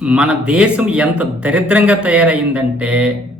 మన దేశం ఎంత దరిద్రంగా తయారైందంటే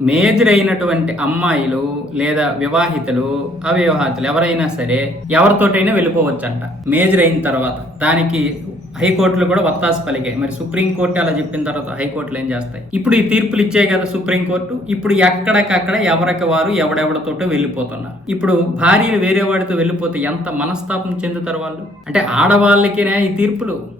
మేజర్ అయినటువంటి అమ్మాయిలు లేదా వివాహితులు అవివాహితులు ఎవరైనా సరే ఎవరితోటైనా వెళ్ళిపోవచ్చంట. మేజర్ అయిన తర్వాత దానికి హైకోర్టులు కూడా వత్తాసు పలికాయి. మరి సుప్రీంకోర్టు అలా చెప్పిన తర్వాత హైకోర్టులు ఏం చేస్తాయి? ఇప్పుడు ఈ తీర్పులు ఇచ్చే కదా సుప్రీంకోర్టు ఇప్పుడు ఎక్కడికక్కడ ఎవరికి వారు ఎవడెవడతోటో వెళ్ళిపోతున్నారు. ఇప్పుడు భార్యలు వేరే వాడితో వెళ్ళిపోతే ఎంత మనస్తాపం చెందుతారు వాళ్ళు? అంటే ఆడవాళ్ళకినే ఈ తీర్పులు?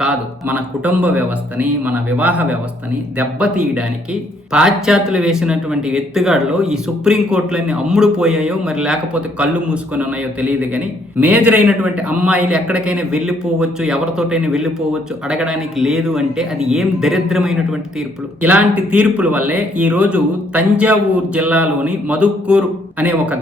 కాదు. మన కుటుంబ వ్యవస్థని మన వివాహ వ్యవస్థని దెబ్బతీయడానికి పాశ్చాత్యులు వేసినటువంటి ఎత్తుగాడులో ఈ సుప్రీంకోర్టులన్నీ అమ్ముడు పోయాయో మరి లేకపోతే కళ్ళు మూసుకొని ఉన్నాయో తెలియదు కానీ మేజర్ అయినటువంటి అమ్మాయిలు ఎక్కడికైనా వెళ్ళిపోవచ్చు ఎవరితోటైనా వెళ్ళిపోవచ్చు అడగడానికి లేదు అంటే అది ఏం దరిద్రమైనటువంటి తీర్పులు? ఇలాంటి తీర్పుల వల్లే ఈ రోజు తంజావూరు జిల్లాలోని మధుక్కూరు అనే ఒక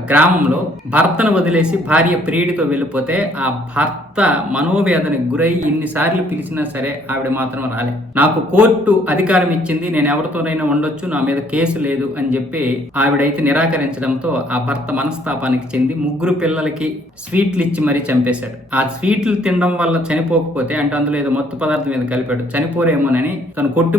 గ్రామంలో భర్తను వదిలేసి భార్య ప్రియుడితో వెళ్ళిపోతే ఆ భర్త మనోవేదనకు గురై ఎన్నిసార్లు పిలిచినా సరే ఆవిడ మాత్రం రాలే. నాకు కోర్టు అధికారం ఇచ్చింది నేను ఎవరితోనైనా ఉండొచ్చు నా మీద కేసు లేదు అని చెప్పి ఆవిడైతే నిరాకరించడంతో ఆ భర్త మనస్తాపానికి చెంది ముగ్గురు పిల్లలకి స్వీట్లు ఇచ్చి మరీ చంపేశాడు. ఆ స్వీట్లు తినడం వల్ల చనిపోకపోతే అంటే అందులో ఏదో మత్తు పదార్థం మీద కలిపాడు. చనిపోరేమోనని తను కొట్టి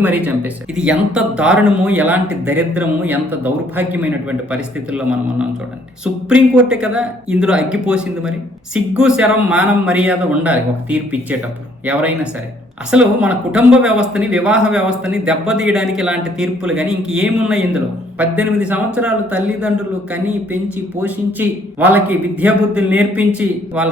మరీ చంపేశాడు. ఇది ఎంత దారుణము ఎలాంటి దరిద్రము ఎంత దౌర్భాగ్యమైనటువంటి పరిస్థితుల్లో మనం ఉన్నాం చూడండి. సుప్రీంకోర్టే కదా ఇందులో అగ్గిపోసింది మరి. సిగ్గు శరం మానం మర్యాద ఉండాలి ఒక తీర్పు ఇచ్చేటప్పుడు. ఎవరైనా సరే. అసలు మన కుటుంబ వ్యవస్థని వివాహ వ్యవస్థని దెబ్బతీయడానికి ఇలాంటి తీర్పులు కానీ ఇంక ఏమున్నాయి ఇందులో? పద్దెనిమిది సంవత్సరాలు తల్లిదండ్రులు కని పెంచి పోషించి వాళ్ళకి విద్యాబుద్ధులు నేర్పించి వాళ్ళ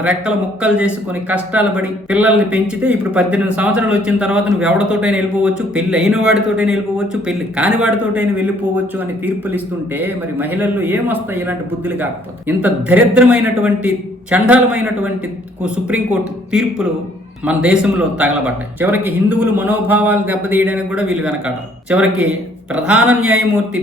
రెక్కల ముక్కలు చేసుకొని కష్టాలు పడి పిల్లల్ని పెంచితే ఇప్పుడు పద్దెనిమిది సంవత్సరాలు వచ్చిన తర్వాత నువ్వు ఎవడతోటైనా వెళ్ళిపోవచ్చు పెళ్ళి అయిన వాడితోటైనా వెళ్ళిపోవచ్చు పెళ్ళి కాని వాడితోటైనా వెళ్ళిపోవచ్చు అని తీర్పులు ఇస్తుంటే మరి మహిళల్లో ఏమొస్తాయి ఇలాంటి బుద్ధులు కాకపోతే? ఇంత దరిద్రమైనటువంటి చండాలమైనటువంటి సుప్రీంకోర్టు తీర్పులు మన దేశంలో తగలబడ్డాయి. చివరికి హిందువులు మనోభావాలు దెబ్బతీయడానికి కూడా వీళ్ళు వెనకాడరు. చివరికి ప్రధాన న్యాయమూర్తి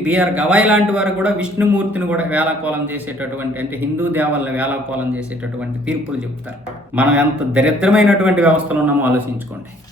బిఆర్ గవాయ్ లాంటి వారు కూడా విష్ణుమూర్తిని కూడా వేలాకోలం చేసేటటువంటి అంటే హిందూ దేవాలను వేలాకోలం చేసేటటువంటి తీర్పులు చెప్తారు. మనం ఎంత దరిద్రమైనటువంటి వ్యవస్థలు ఉన్నామో ఆలోచించుకోండి.